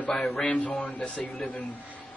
to buy a ram's horn, let's say you live in,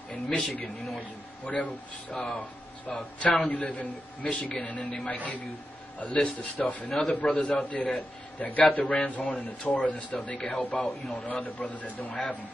in Michigan, you know, whatever uh, uh, town you live in, Michigan, and then they might give you a list of stuff. And other brothers out there that, that got the ram's horn and the Torahs and stuff, they can help out, you know, the other brothers that don't have them.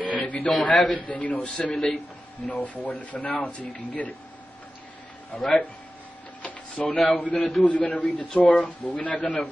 And if you don't have it, then, you know, simulate, you know, for for now until you can get it. All right? So now what we're going to do is we're going to read the Torah, but we're not going to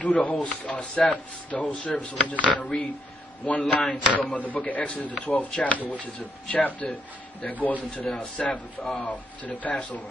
do the whole uh, the whole service. So we're just going to read one line from uh, the book of Exodus, the 12th chapter, which is a chapter that goes into the Sabbath, uh, to the Passover.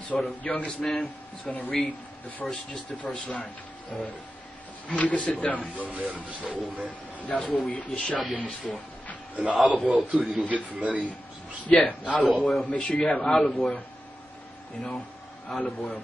So the youngest man is going to read the first, just the first line. Right. We can sit down. The young man and just the old man. That's what we Yeshabium is for. And the olive oil too. You can get from any. Yeah, olive oil. Make sure you have olive oil. You know, olive oil.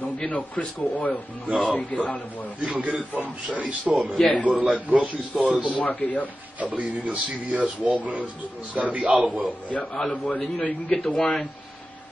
Don't get no Crisco oil. You know, make No. sure you get olive oil. You can get it from any store, man. Yeah. You can go to like grocery stores. Supermarket, yep. I believe you can CVS, Walgreens. It's got to be olive oil, man. Yep, olive oil. Then you know you can get the wine.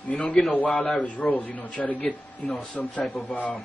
You don't get no wild Irish rose. You know, try to get you know some type of um,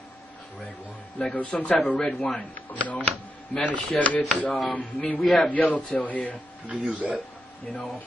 Red wine. like a, some type of red wine. You know, Manischewitz. Um, I mean, we have yellowtail here. You can use that. You know,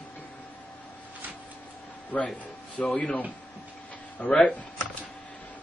right. So you know, all right,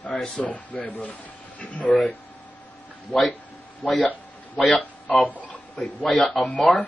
all right. So go ahead, brother. All right. Why, Waya, Waya, uh, wait, Waya Amar,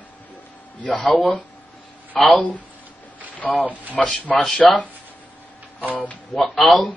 Yahweh, Al, um, Mash, Masha, um, Wa'al,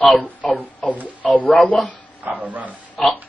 Ar- Ar- Ar- Arawa, Aharon. uh,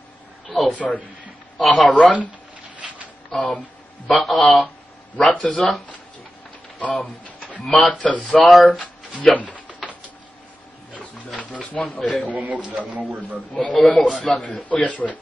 oh, sorry, Aharon, um, Ba'a Rataza, um, Matazar Yam. This is verse one. Okay. One more, one more word, brother. One, one more, slap it. Oh, yes, right.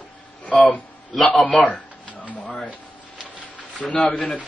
Um, La Amar. Um, all right. So now we're gonna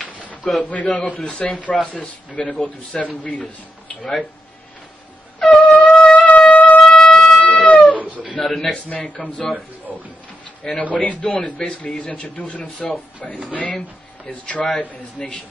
go, we're gonna go through the same process. We're gonna go through seven readers. All right. Now the next man comes up, Okay. and uh, what he's doing is basically he's introducing himself by his name, his tribe, and his nation.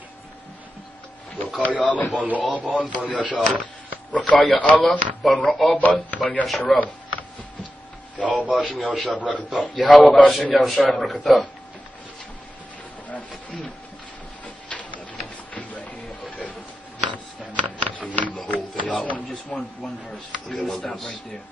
Rakaya Allah, Ban Ra'aban, Ban Yashala. Rakaya Allah, Ban Ra'aban, Ban Yahweh Bashim Yahushua Brakatah. Yahweh Bashem Yahushai Barakatah. Okay. Just So reading the whole thing here. out. One, just one, one verse. Okay, We're gonna one stop verse. right there.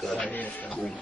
Gotcha. Right here. Stop Cool. right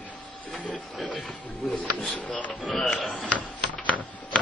there.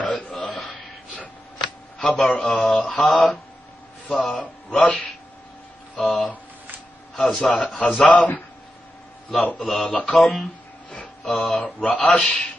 Alright, uh, Habar, uh, Ha, Fa, Rush, uh, Haza, Haza, La, La, Lakam, uh, Ra'ash,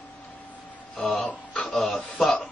uh, uh, Tha,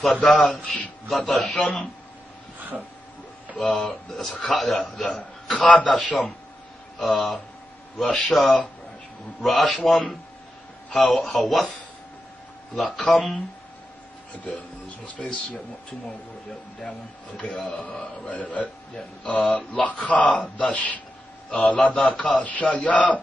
Thadash, Gatasham, a Ka, yeah, yeah, Kadasham, Rasha, Ra'ashwan, Ha- Hawath, Lakam, there, there's one space. Yeah, one, two more words. Yep, that one. Okay, uh, right here, right? Yeah. Uh, Lakadash, uh, Ladakashaya,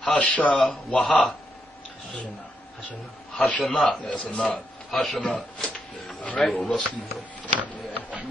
Hasha Waha, Shana. Hashanah. Hashana, yeah, it's a nod, Hashana. All right. Rusty.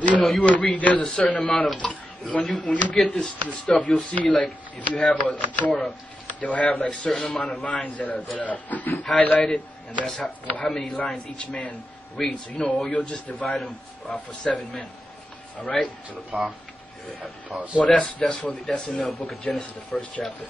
You know, you will read. There's a certain amount of when you when you get this, this stuff, you'll see like if you have a, a Torah, they'll have like certain amount of lines that are that are highlighted, and that's how well, how many lines each man reads. So you know, or you'll just divide them uh, for seven men. All right. To the Pa. Yeah, have the Pa. Well, that's that's for the, that's in the book of Genesis, the first chapter.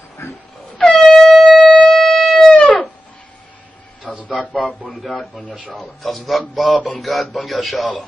Tazadakba, Bungad, Ban Yasharala. Tazadak Ba, Bangad, Bangyashala.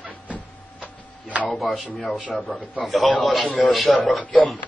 Yahweh Bashem Yahushai Barakatah. Yahweh Bashem Yahushua Brakatam.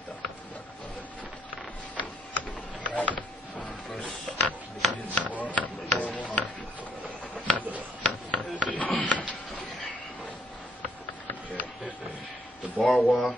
The Barwa,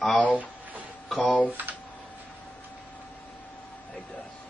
Al, Kal,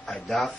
Idath,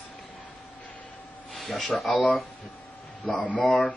Yashar Allah, La Amar,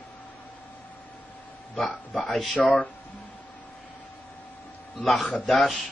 Ba Ba'ishar, La Chadash,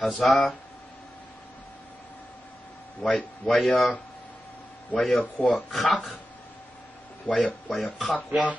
Hazah, Waya, Waya, Waya Kwa Kak, Waya, Waya Kakwa,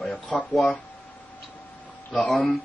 Waya Kakwa, La'am,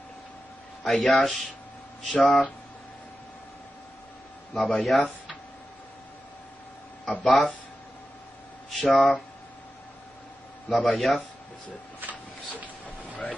Ayash, Shah, Labayath, Abath, Shah, Labayath, That's it. That's it. All right.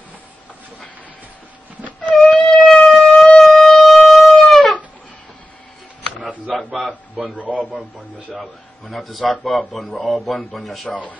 Manat Zakba, Bun Ra'al, Bun Bun Yashala. Manat Zakba, Bun Ra'al Bun, Bun Yashawa.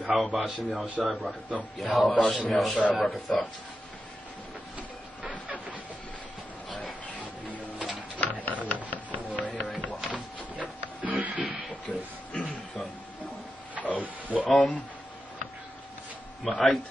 Yahweh Ba Shem Yahweh Shai Brakathum. Yahweh Bashem Yahushua Barakatah. Okay. Um, Ma'ait,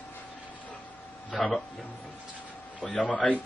Haba, or Yama'ait,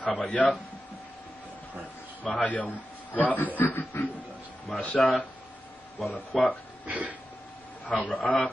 Habaya, Mahaya Wa, Masha, Walakwak, Hara'a,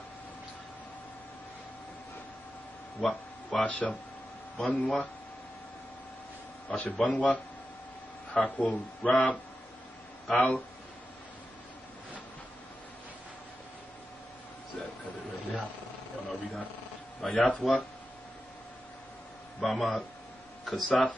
Wa, Washa Bunwa, Washa Bunwa, Hakul Rab, Al, that cut it right here? Oh, no, read that. Mayatwa, Bama Kasaf,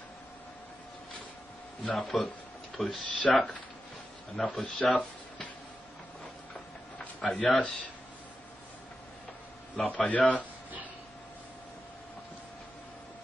Napa Pushak, Napa Shaf, Ayash, Lapaya,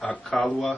Akalwa,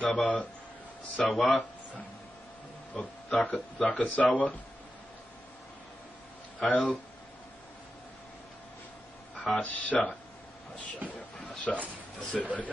Daba Sawa, or Daka, Dakasawa, Al Hasha. Hasha. Hasha. That's it, right?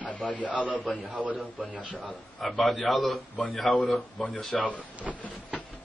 Abadi Allah, Ban Yahawada, Ban Yasha Allah. Abad Yalla, Ban Yahawada, Ban Yashala.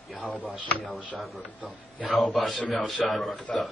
Yahweh Yahushua Barakatah. Yahweh Bashem Barakatah.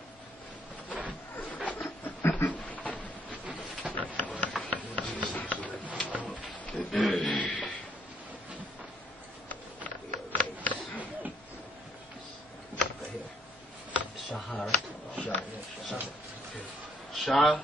Shah,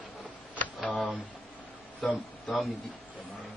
um, Dam, Dam,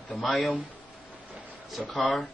Damayim, Sakar,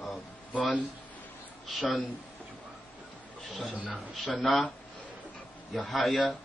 uh, Bun, Shun, Shana, Shana Yahaya,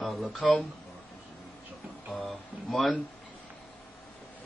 uh, Lakum, uh, Mun,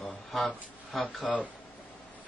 uh, Ha, Haka,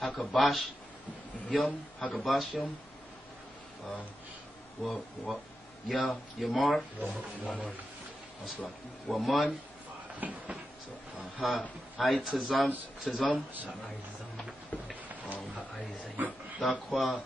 Hakabash, Yum, Hakabash Yum, uh, wa, wa, Ya, Yamar, that's right. Waman, so, Ha, I Tazam, Tazam, um, Dakwa,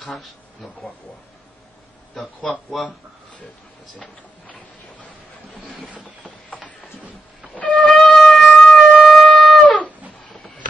Kash, no, Kwakwa. Dakwakwa, that's it.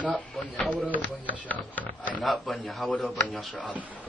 Not Ban Yahawada, Ban Yashala. I not Ban Yahawada,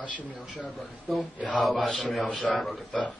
Ban Yasha Allah. Yahweh Bashem Yahushua Barakatah. Yahweh Bashem Yahushua Barakatah.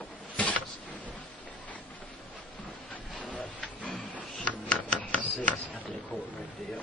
Six after the court right there.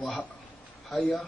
Wahaya,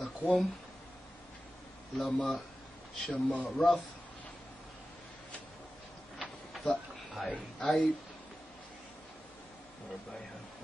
Lakwam, Lama Shemarath, the I. I.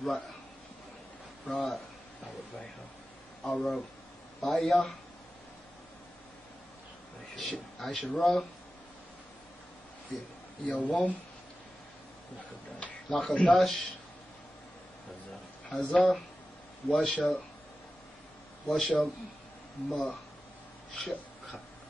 Ra Ra. Arabaya Sh- Ashara Y- Yawam. Lakadash. Hazar. Washa. Washa Ma. Sh-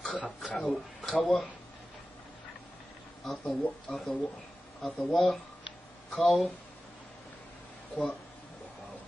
Ka- Ka- Kawa. Athawa Athawa Athawa Kau Kwa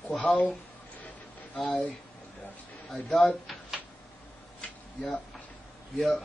Kwahau I Idad Ya Ya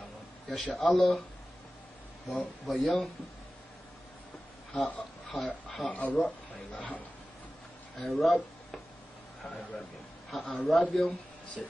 Ba- Bayam Ha Ha Ha Arab Ha Arab Arabian. Ha Arabian That's it.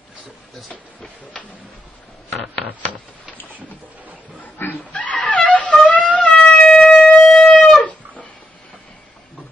That's it.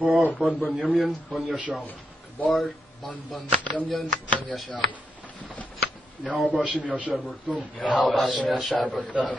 That's it. Gabar, Bun Bun Yumyan, Bun Yashala. Kabar Ban Ban Yam Yam Ban Yasha Allah Yahweh Bashem Yahshua Barakatah. Yahweh Yahushua Barakatah.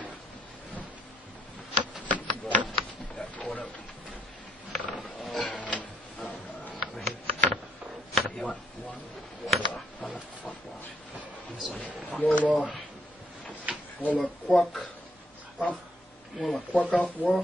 Walla wala kwak af wala kwak af wa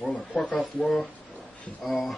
wala kwak af wa uh,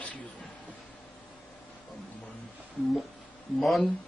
M- man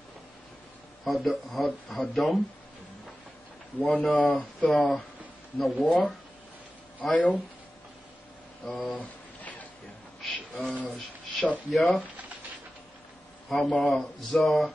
had, had, hadam wana tha nawar ayo uh, sh, uh, shafya hamaza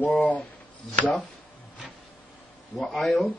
wa zaf wa ayo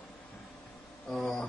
uh,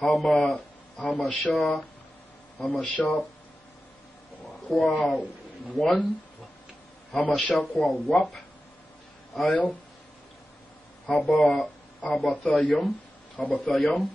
hama hamasha hamasha kwa one hamasha kwa wap ayo haba habathayam habathayam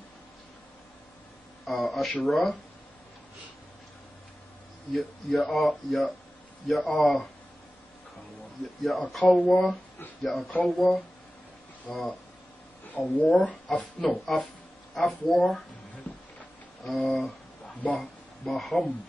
uh, ya ya ya ya uh, a war af no af af war uh, bah, baham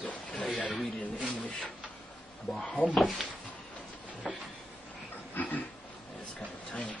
you gotta read it in English. Baham It's kind of tiny.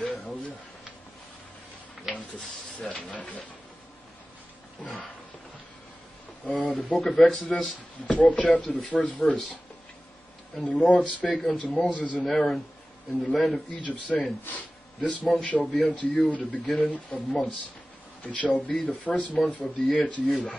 yeah hell yeah One to seven, right? Uh, the book of Exodus, the 12th chapter, the first verse. And the Lord spake unto Moses and Aaron in the land of Egypt, saying, This month shall be unto you the beginning of months. It shall be the first month of the year to you.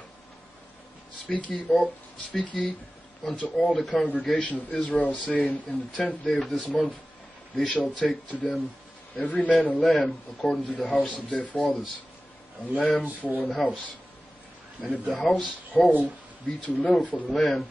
Speak ye, all, speak ye unto all the congregation of Israel, saying, In the tenth day of this month they shall take to them every man a lamb according to the house of their fathers, a lamb for an house. And if the house whole be too little for the lamb,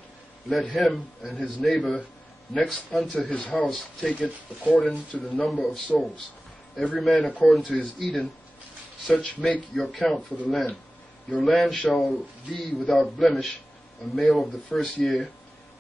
let him and his neighbor next unto his house take it according to the number of souls. Every man according to his Eden. such make your count for the lamb. Your lamb shall be without blemish, a male of the first year.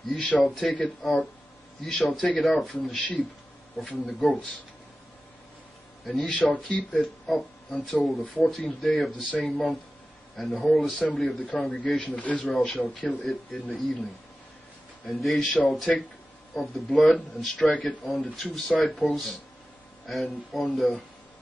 Ye shall take it out ye shall take it out from the sheep or from the goats. And ye shall keep it up until the fourteenth day of the same month and the whole assembly of the congregation of Israel shall kill it in the evening. And they shall take of the blood and strike it on the two side posts and on the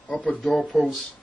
upper doorposts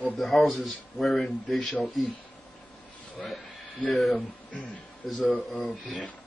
of the houses wherein they shall eat. Yeah, um, there's a, a,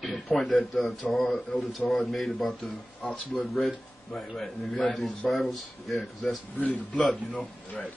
a point that uh, Tahar, Elder Tahar made about the ox blood red. Right, right. And if you have these Bibles, yeah, because that's really the blood, you know. Right.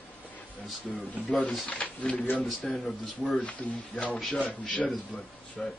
That's the, the blood is really the understanding of this word through Yahweh Shai, who shed his blood. That's right.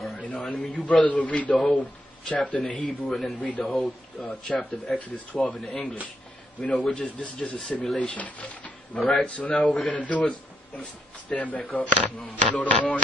All right. You know, and mean, you brothers would read the whole chapter in the Hebrew and then read the whole uh, chapter of Exodus 12 in the English, we know we're just this is just a simulation. All right. So now what we're gonna do is stand back up, um, blow the horn,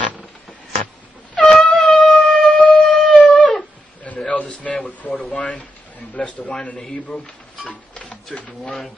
the eldest man would pour the wine and bless the wine in the Hebrew. So you take the wine,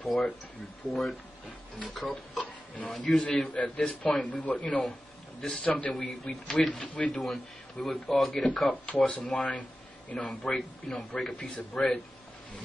Pour it. you pour it in the cup. You know, and usually at this point we would, you know, this is something we we we're, we're doing. We would all get a cup, pour some wine, you know, and break, you know, break a piece of bread,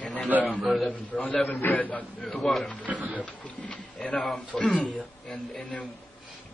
and then Unleavened uh, bread. unleavened bread, uh, Yeah, the water, yeah. and um, Tortilla. and and then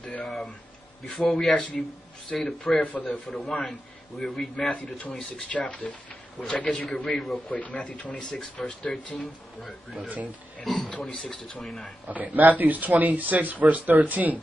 the um, before we actually say the prayer for the for the wine, we would read Matthew the 26th chapter, which I guess you could read real quick. Matthew 26 verse 13 Right, read that. 13. and 26 to 29. Okay, Matthew 26, verse 13.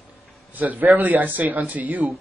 It says, Verily I say unto you,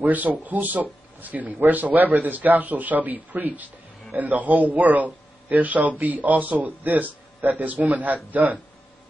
whereso, whoso, excuse me, wheresoever this gospel shall be preached mm-hmm. in the whole world, there shall be also this that this woman hath done.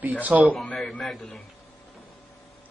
Be That's told, talking Mary Magdalene.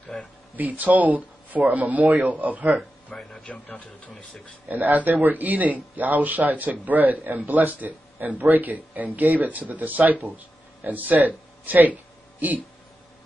Okay. be told for a memorial of her. Right now, jump down to the 26. And as they were eating, Yahushua took bread and blessed it, and brake it, and gave it to the disciples, and said, Take, eat.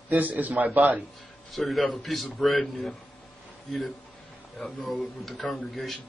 This is my body. So you'd have a piece of bread and you eat it Yep. you know, with the congregation.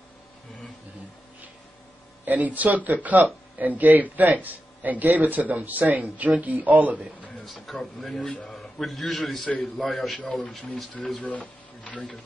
And he took the cup and gave thanks, and gave it to them, saying, Drink ye all of it. Yes, the cup. And then Yes, we uh, would usually say La Yashala, which means to Israel. We drink it.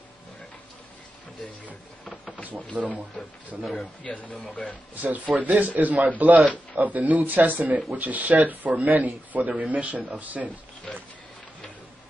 And then you, Just one, a little more. Just a little more. yes, a little more. Go ahead. It says, For this is my blood of the New Testament, which is shed for many for the remission of sins. Right.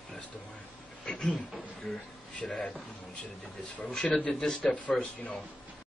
Bless the wine. Should have had. You know, should have did this first. We should have did this step first. You know,